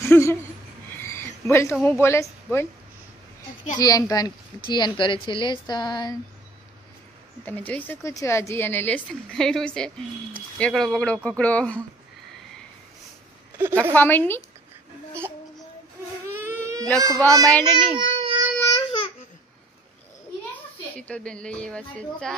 બોલ તો હું બોલે બોલ. જીયાન ભાન જીયાન કરે છે લેસન. તમે જોઈ શકો છો આ જીયાને લેસન કર્યું છે. એકડો બગડો કકડો. લખવા માંડની? લખવા માંડની? શીતલબેન લઈ આવ્યા છે ચા.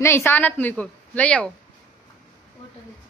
નહીં સાનત મૂકો લઈ આવો.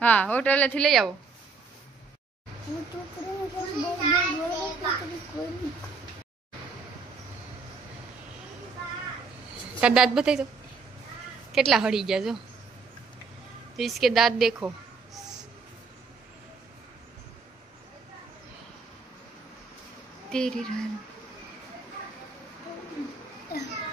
હા હોટલેથી લઈ આવો. તાર દાંત બતાવી દો કેટલા હળી ગયા જો તો इसके दांत देखो तेरी राह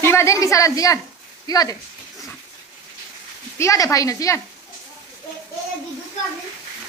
પીવા દે ને બિચારા જીયાન પીવા દે પીવા દે ભાઈને જીયાન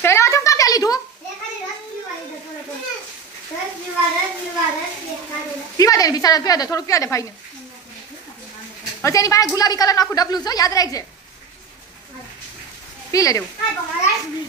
તેના હાથમાં કામ ચાલી લીધું? પીવા દે બિચારા પીવા દે થોડું પીવા દે ભાઈને. હજી એની પાસે ગુલાબી કલર આખું ડબલું છે યાદ રાખજે. પી લે દેવું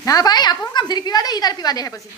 ના ભાઈ આપો કામ જરી પીવા દે ઈ તારે પીવા દે હે પછી.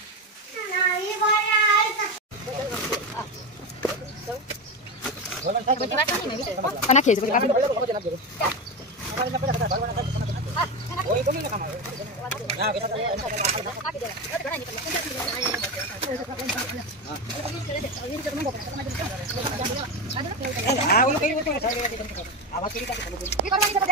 નાખીએ છે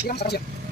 Jangan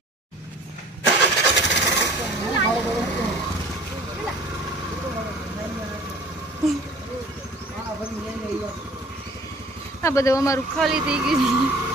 આ બધું અમારું ખાલી થઈ ગયું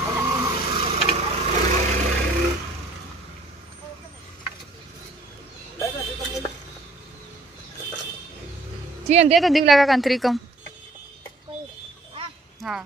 જીવન દે તો દીવલા કાકા ત્રિકમ હા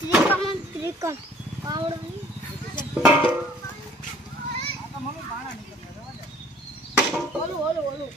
ત્રિકમ ત્રિકમ પાવડો ઓલું ઓલું ઓલું.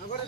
ઉપર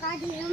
કાઢી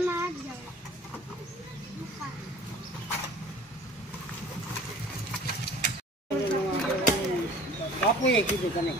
બાપુએ કીધું તને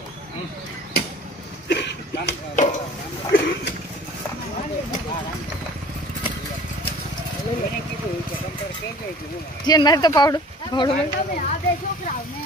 જીવન મારે તો પાવડું પાવડું બોલ. તમે આ બે છોકરાઓ ને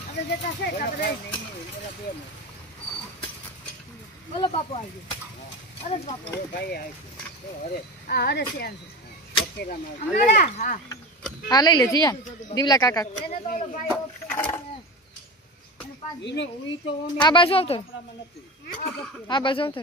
આપણે જતા છે આપણે બોલો બાપુ આવી ગયો અરે બાપુ હા અરે છે એમ છે હમણાં હા હા લઈ લે જીયા દીવલા કાકા આ બાજુ આવતો. આ બાજુ આવતો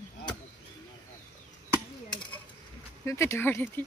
નથી ઢોળેથી.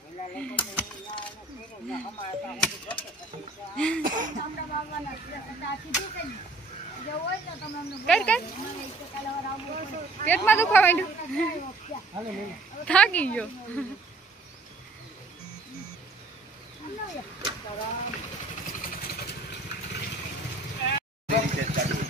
કર પેટમાં દુખવા માંડ્યું થાકી ગયો કઈ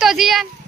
તો જીયા